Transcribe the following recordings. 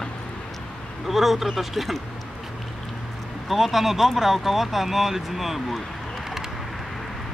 Доброе утро, Ташкент. У кого-то оно доброе, а у кого-то оно ледяное будет.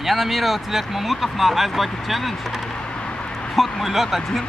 Я номинировал телег Мамутов на Ice Bucket Challenge. Вот мой лед один.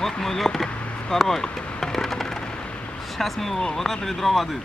Вот мой лед второй. Сейчас мы его, вот это ведро воды.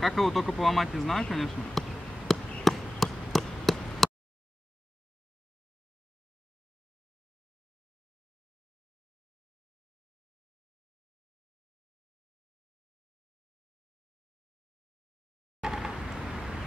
Как его только поломать, не знаю, конечно.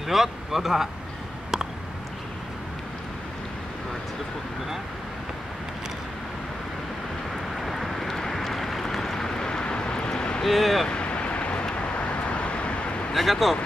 Лед, вода. Так, телефон убираем. И я готов.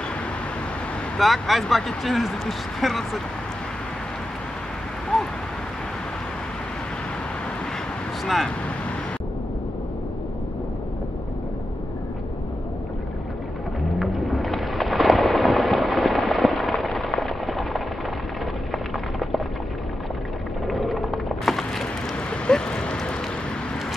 Так, Ice Bucket Challenge 2014. Ух. Начинаем.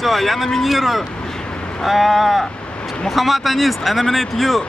Все, я номинирую а, Мухаммад Анист, I nominate you.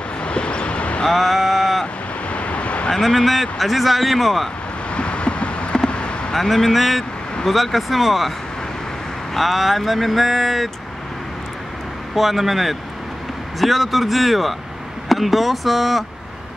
А, I nominate Азиза Алимова. I nominate Гузаль Касымова. I nominate... Who I nominate? Зиода Турдиева. And also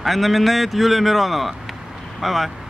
I nominate Юлия Миронова. Bye-bye.